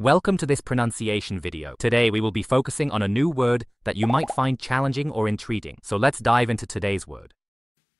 Welcome to this pronunciation video. Today we will be focusing on a new word that you might find challenging or intriguing. So let's dive into today's word.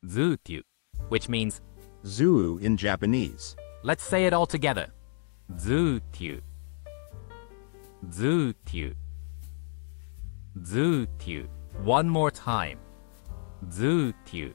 chuteyu, which means Zulu in Japanese. let's say it all together. chuteyu. chuteyu. chuteyu. One more time. chuteyu.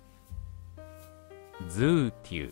chuteyu.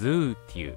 chuteyu.